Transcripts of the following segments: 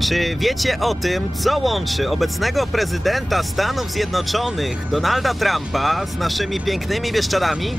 Czy wiecie o tym, co łączy obecnego prezydenta Stanów Zjednoczonych Donalda Trumpa z naszymi pięknymi Bieszczadami?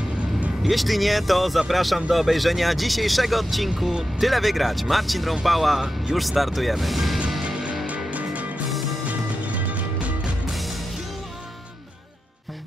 Jeśli nie, to zapraszam do obejrzenia dzisiejszego odcinku Tyle Wygrać. Marcin Rąpała, już startujemy.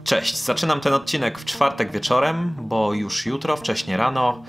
Cześć, zaczynam ten odcinek w czwartek wieczorem, bo już jutro, wcześnie rano,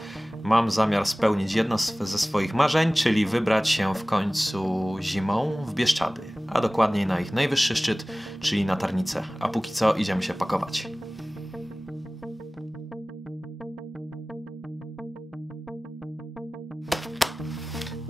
mam zamiar spełnić jedno ze swoich marzeń, czyli wybrać się w końcu zimą w Bieszczady, a dokładniej na ich najwyższy szczyt, czyli na Tarnicę. A póki co idziemy się pakować.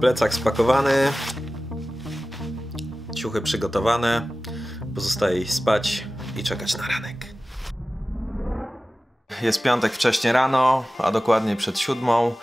Plecak spakowany, ciuchy przygotowane, pozostaje iść spać i czekać na ranek. Jest piątek wcześnie rano, a dokładnie przed siódmą.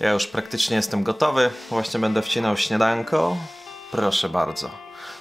Ja już praktycznie jestem gotowy. Właśnie będę wcinał śniadanko. Proszę bardzo.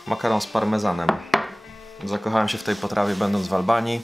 Makaron z parmezanem. Zakochałem się w tej potrawie będąc w Albanii.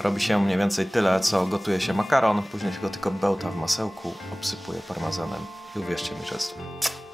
Robi się mniej więcej tyle, co gotuje się makaron. Później się go tylko bełta w masełku, obsypuje parmezanem. I uwierzcie mi, że jest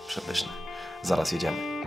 przepyszny. Zaraz jedziemy.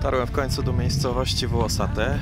Dotarłem w końcu do miejscowości Włosate.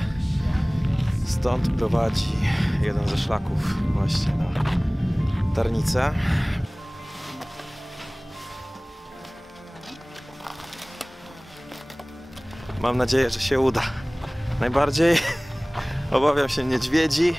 Stąd prowadzi jeden ze szlaków właśnie na Tarnicę. Mam nadzieję, że się uda. Najbardziej obawiam się niedźwiedzi.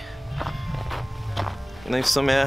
No i w sumie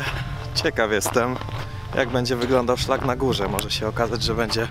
ciekaw jestem, jak będzie wyglądał szlak na górze. Może się okazać, że będzie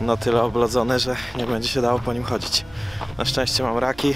no tyle oblodzony, że nie będzie się dało po nim chodzić. Na szczęście mam raki.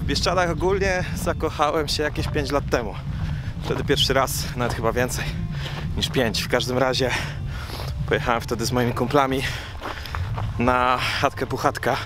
W Bieszczadach ogólnie zakochałem się jakieś 5 lat temu. Wtedy pierwszy raz, nawet chyba więcej niż 5. W każdym razie pojechałem wtedy z moimi kumplami na chatkę Puchatka,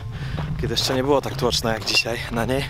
kiedy jeszcze nie było tak tłoczne jak dzisiaj na niej.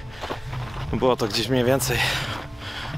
Było to gdzieś mniej więcej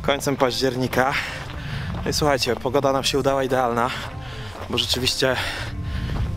końcem października. Słuchajcie, pogoda nam się udała idealna, bo rzeczywiście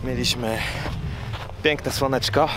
mieliśmy piękne słoneczko.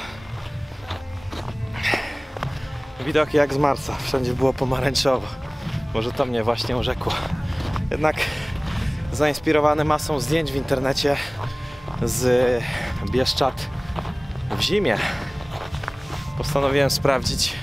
Widoki jak z Marsa, wszędzie było pomarańczowo. Może to mnie właśnie urzekło. Jednak zainspirowany masą zdjęć w internecie z Bieszczad w zimie, postanowiłem sprawdzić,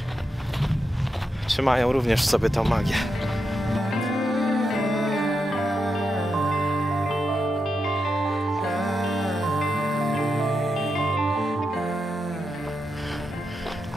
czy mają również w sobie tą magię.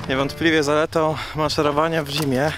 Niewątpliwie zaletą maszerowania w zimie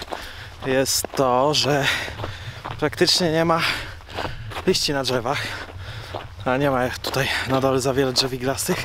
jest to, że praktycznie nie ma liści na drzewach, a nie ma tutaj na dole za wiele drzew iglastych,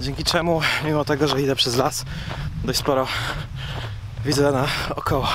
dzięki czemu, mimo tego, że idę przez las, dość sporo widzę na około.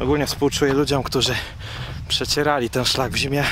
Ogólnie współczuję ludziom, którzy przecierali ten szlak w zimie,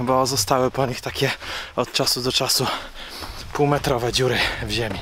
bo zostały po nich takie od czasu do czasu półmetrowe dziury w ziemi.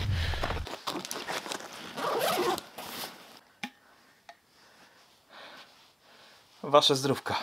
Wasze zdrówka.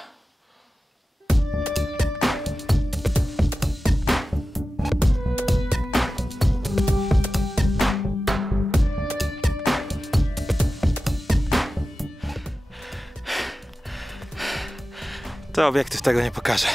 To obiektyw tego nie pokaże.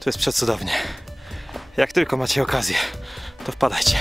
Tu jest przecudownie. Jak tylko macie okazję, to wpadajcie.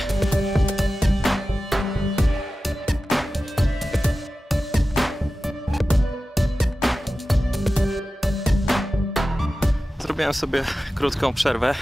Zrobiłem sobie krótką przerwę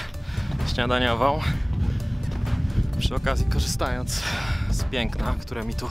śniadaniową. Przy okazji korzystając z piękna, które mi tu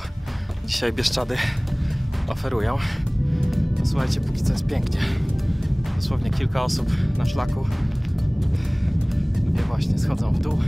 dzisiaj Bieszczady oferują. Słuchajcie, póki co jest pięknie. Dosłownie kilka osób na szlaku. Dwie właśnie schodzą w dół.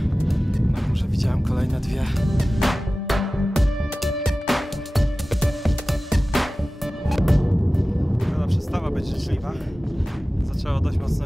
Na górze widziałem kolejne dwie.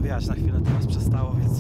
Wiać na chwilę, teraz przestało, więc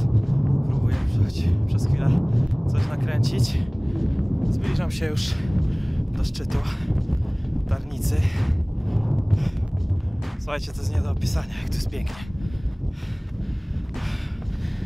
próbuję choć przez chwilę coś nakręcić. Zbliżam się już do szczytu Darnicy. Słuchajcie, to jest nie do opisania, jak to jest pięknie.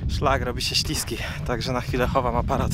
Szlak robi się śliski, także na chwilę chowam aparat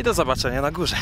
I do zobaczenia na górze.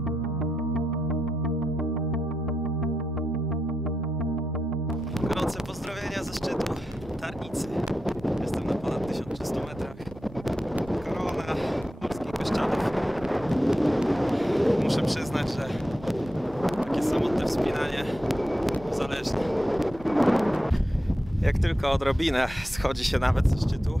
Odrobinę schodzi się nawet ze szczytu,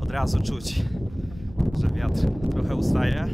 od razu czuć, że wiatr trochę ustaje.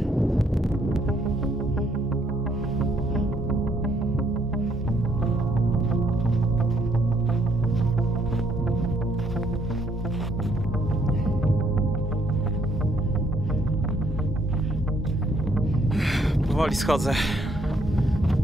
Powoli schodzę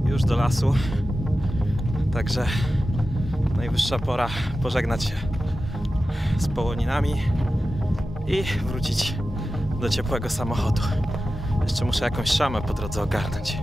już do lasu. Także najwyższa pora pożegnać się z połoninami i wrócić do ciepłego samochodu. Jeszcze muszę jakąś szamę po drodze ogarnąć.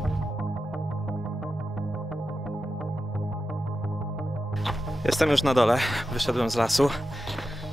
Jestem już na dole, wyszedłem z lasu.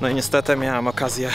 No i niestety miałem okazję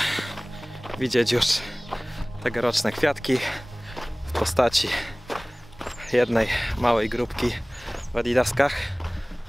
widzieć już tegoroczne kwiatki w postaci jednej małej grupki w Adidaskach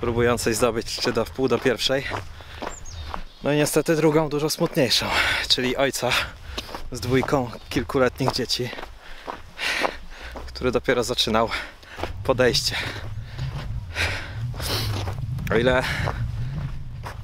próbującej zdobyć szczyt do wpół do pierwszej. No i niestety drugą, dużo smutniejszą, czyli ojca z dwójką kilkuletnich dzieci, który dopiero zaczynał podejście. O ile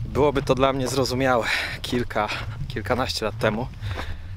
byłoby to dla mnie zrozumiałe kilka, kilkanaście lat temu,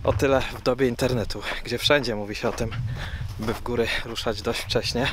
o tyle w dobie internetu, gdzie wszędzie mówi się o tym, by w góry ruszać dość wcześnie.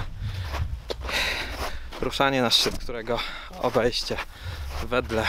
Ruszanie na szczyt, którego obejście wedle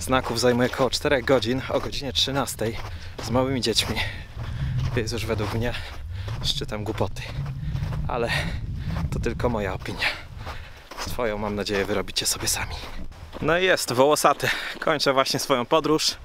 znaków zajmuje około 4 godzin o godzinie 13 z małymi dziećmi jest już według mnie szczytem głupoty. Ale to tylko moja opinia. Swoją mam nadzieję wyrobicie sobie sami. No i jest, wołosaty. Kończę właśnie swoją podróż.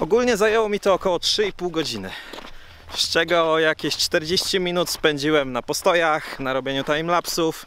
Ogólnie zajęło mi to około 3,5 godziny. Z czego jakieś 40 minut spędziłem na postojach, na robieniu timelapsów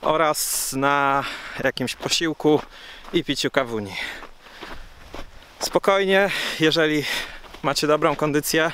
oraz na jakimś posiłku i piciu kawuni. Spokojnie, jeżeli macie dobrą kondycję,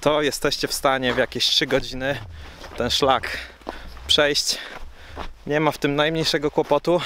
to jesteście w stanie w jakieś 3 godziny ten szlak przejść. Nie ma w tym najmniejszego kłopotu.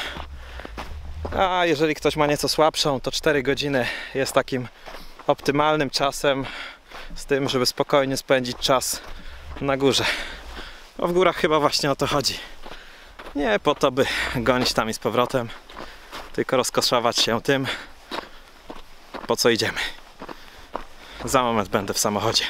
A jeżeli ktoś ma nieco słabszą, to 4 godziny jest takim optymalnym czasem z tym, żeby spokojnie spędzić czas na górze. Bo w górach chyba właśnie o to chodzi. Nie po to, by gonić tam i z powrotem, tylko rozkoszować się tym, po co idziemy. Za moment będę w samochodzie.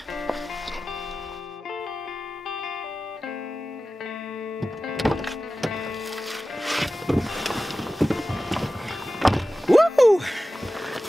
Woo!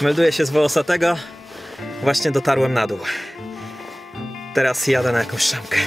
Melduję się z Wołosatego. Właśnie dotarłem na dół. Teraz jadę na jakąś szamkę.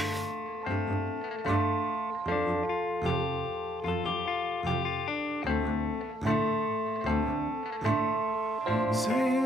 So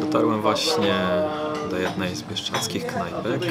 Dotarłem właśnie do jednej z bieszczadzkich knajpek.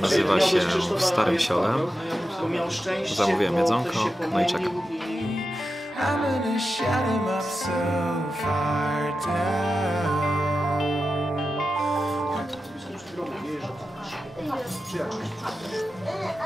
Nazywa się w Starym Siole. Zamówiłem jedzonko, no i czekam.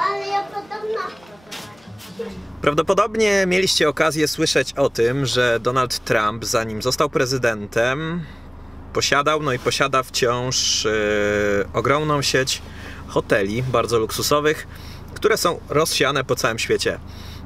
Ale ja podobna. Prawdopodobnie mieliście okazję słyszeć o tym, że Donald Trump, zanim został prezydentem, posiadał, no i posiada wciąż e, ogromną sieć hoteli bardzo luksusowych, które są rozsiane po całym świecie.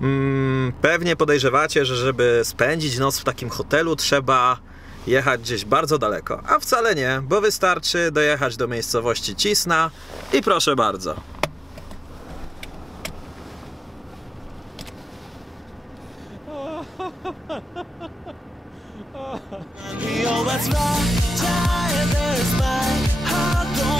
Mm, pewnie podejrzewacie, że żeby spędzić noc w takim hotelu trzeba jechać gdzieś bardzo daleko, a wcale nie, bo wystarczy dojechać do miejscowości Cisna i proszę bardzo.